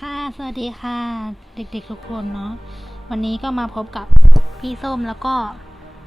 ค่ะ สวัสดีค่ะ เด็กๆทุกคนเนาะ วันนี้ก็มาพบกับพี่ส้มแล้วก็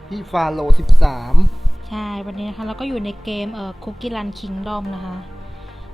พี่ฟาโลสิบสามใช่ วันนี้นะคะเราก็อยู่ในเกมเอ่อคุกกี้รันคิงดอมนะคะ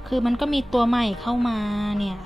คือมันก็มีตัวใหม่เข้ามาเนี่ย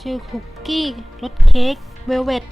ชื่อคุกกี้รสเค้กเวลเวต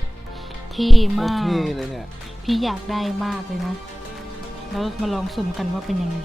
ที่โคตมารก เท่เลยเนี่ย พี่อยากได้มากเลยนะ แล้วมาลองสุ่มกันว่าเป็นยังไง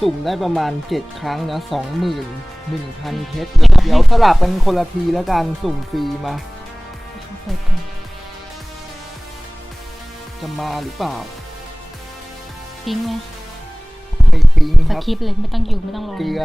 สุ่มได้ประมาณเจ็ดครั้งนะสองหมื่น หนึ่งพันเพชรเดี๋ยวสลับเป็นคนละทีแล้วกันสุ่มฟรีมาเขาเปิดกันจะมาหรือเปล่าทิ้งไหมไม่ปิงสครับคริปต์เลยไม่ต้องอยู่ไม่ต้องรอเกลือ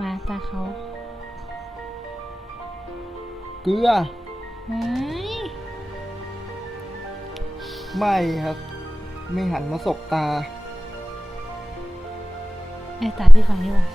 มาตาเขาเกลือเฮ้ยไม่ครับ ไม่หันมาสบตา ไอ้ตาพี่ฟังดีกว่า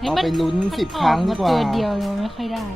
ฮ้ยเอามันไปลุ้นมันสิบออกครั้งดีกว่าตัวเดียวยังไม่ค่อยได้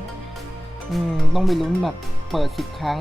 อืม ต้องไปลุ้นแบบเปิดสิบครั้ง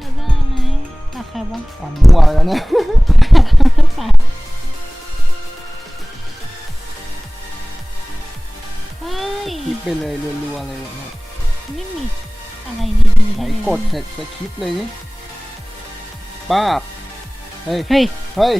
จะได้ไหมตาใครบ้างอ่ามั่วแล้วเนี่ยเฮ้ยคลิปไปเลยรัวๆเลยแบบเนี่ยไม่มีอะไรดีๆไหนให้เลยกดเสร็จสคริปต์เลยนี่ป้าบ เฮ้ย เฮ้ย เฮ้ย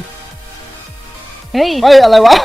เฮ้ย เฮ้ย อะไรวะ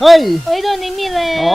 เฮ้ย เฮ้ย ตัวนี้มีแล้อ๋อ ว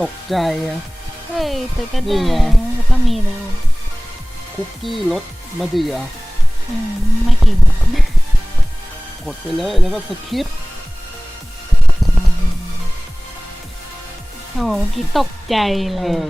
ตกใจอะ เฮ้ยตัวก็นี่ได้ไงแล้วก็มีแล้วคุกกี้รสมะเดื่ออืมไม่กินกดไปเลย แล้วก็สคริปต์โอ้โหเมื่อกี้ตกใจเลเอยอ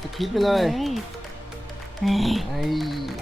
สคริปต์ไปเลย ฮ้เฮ้ย ไอ้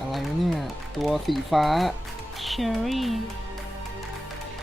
อะไรวะเนี่ย ตัวสีฟ้าเชอร์รี่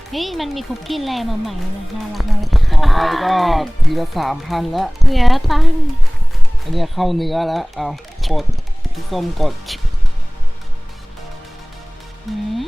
เฮ้ยมันมีคุกกี้แรมาใหม่เลยน่ารักมากเลยต่อไปก็ทีละสามพันแล้วเหลือตังค์อันเนี้ยเข้าเนื้อแล้ว เอากดพี่ส้มกดหืม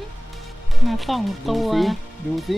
มาสองดูตัว สิดูสิ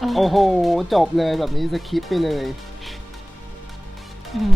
เออ โอ้โห จบเลยแบบนี้สคริปต์ไปเลย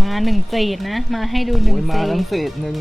มาหนึ่งเศษนะ มาให้ดูหนึ่งโอ้ยเศมาษทั้งเศษหนึ่ง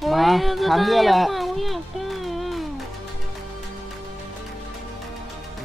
โอ้ยมาเราจะครั้งเนี้ยแหละได้เปาอยากได้อะ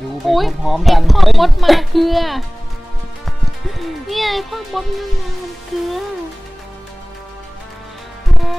ดูไปโอ้ยพร้อมๆกันไพ่อเฮ้ยมดมาเกลือ เนี่ยไอพ่อมดนั่นมามันเกลืออ๋อ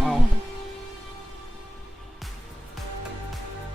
เอา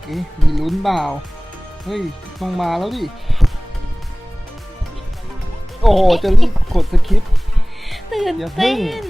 เอ๊ะมีลุ้นเปล่าเฮ้ยต้องมาแล้วดิ โอ้โห จะรีบกดสคริปต์ ตื่นอย่าเพิ่เต้ง น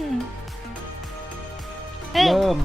เอ๊ะเริ่ม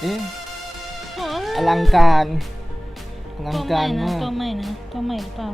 เอ๊ะอ๋ออลังการอลังตัวใหม่การนะมาก ตัวใหม่นะตัวใหม่หรือเปล่า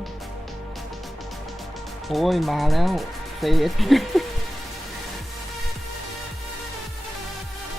โอ้ย มาแล้วเซต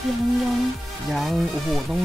ยังยังยัง โอ้โห ต้อง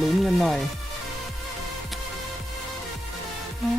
ลุ้นกันหน่อย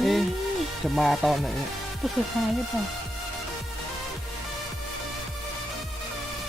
เอ๊ะ จะมาตอนไหนเนี่ยตัวสุดท้ายหรือเปล่า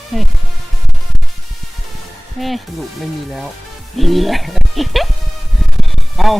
เฮ้ยเฮ้ยสรุปไม่มีแล้วมีแล้วเอ้า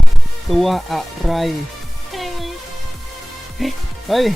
ตัวอะไร ใช่ไหมเฮ้ย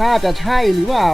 น่าจะใช่หรือเปล่า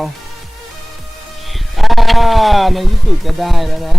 อ่า ในที่สุดก็ได้แล้วนะ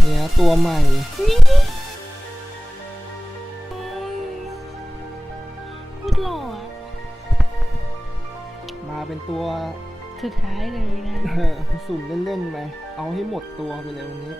เนี่ยตัวใหม่ พูดหล่ออะมาเป็นตัวสุดท้ายเลยนะเออสุ่มเล่นๆไหมเอาให้หมดตัวไปเลยวันนี้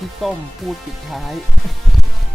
พี่ส้มพูดปิดท้าย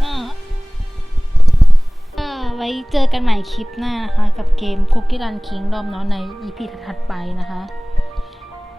ก็ก็ไว้เจอกันใหม่คลิปหน้านะคะ กับเกม Cookie Run Kingdom เนาะใน EP ถัดๆไปนะคะ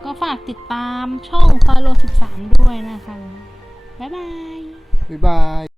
ก็ฝากติดตามช่อง Follow 13 ด้วยนะคะ บ๊ายบาย บ๊ายบาย